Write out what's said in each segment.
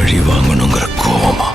பழி வாங்கணுங்கிற கோவமா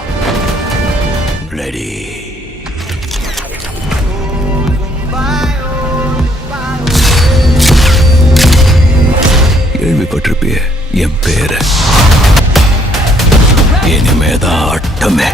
ரெடி கேள்விப்பட்டிருப்பிய என் பேரு. இனிமேதான் ஆட்டமே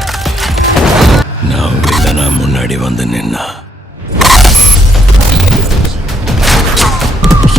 நான் அப்படிதானா முன்னாடி வந்து நின்னா.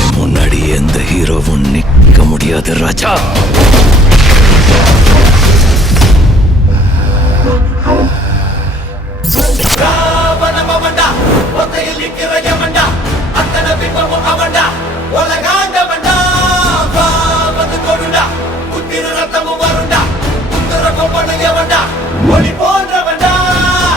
என் முன்னாடி எந்த ஹீரோவும் நிற்க முடியாது ராஜா. ఉత్తర కొప్పడ ఎవడా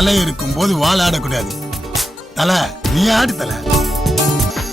தலை இருக்கும் போது வாழ ஆடக்கூடாது. தலை நீ ஆடு தலை.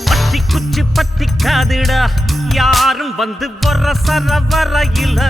பத்தி குச்சி பத்தி காதுடா யாரும் வந்து வர சர வரையில.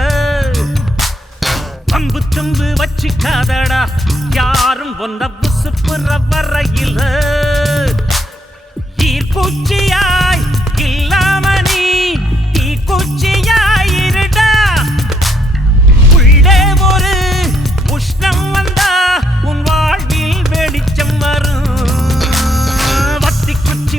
பம்பு தும்பு வச்சுக்காதடா. யாரும் ஒன்ன புசுப்புற வரையில. ஈர்ப்பூச்சியாய்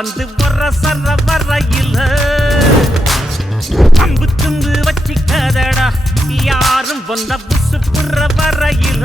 வந்து வர சர வரையில. பம்பு தும்பு வச்சிக்காதடா யாரும் வந்த புசு புற வர இல்ல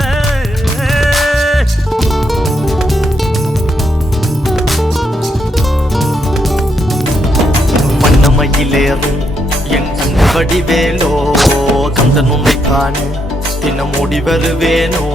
மண்ணமையிலேறும் என் கண் வடிவேலோ கந்தன் உன்னை காணு தினம் ஓடி வருவேனோ.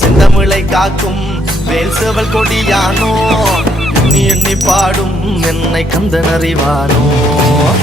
செந்தமிழை காக்கும் வேல் செவல் கொடியானோ என்னை கந்தன் அறிவானோ?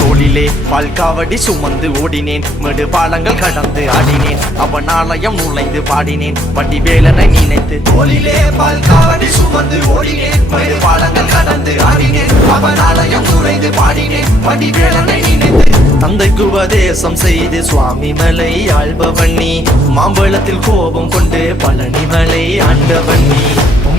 தோளிலே பால்காவடி சுமந்து ஓடினேன். மெடு பாலங்கள் கடந்து ஆடினேன். அவன் ஆலயம் நுழைந்து பாடினேன். வண்டி வேலனை நினைத்து தோளிலே பால்காவடி சுமந்து ஓடினேன். மெடு பாலங்கள் கடந்து ஆடினேன். அவன் ஆலயம் நுழைந்து பாடினேன். வண்டி வேலனை நினைத்து தந்தைக்கு உபதேசம் செய்து சுவாமி மலை ஆழ்பவன் நீ. மாம்பழத்தில் கோபம் கொண்டு பழனி மலை ஆண்டவன் நீ.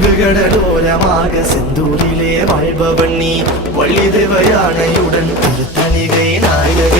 கடலோரமாக செந்தூரிலே வாழ்பவன் நீ. வள்ளி தேவ திருத்தணிகை நாயகன்